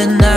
the night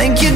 Thank you,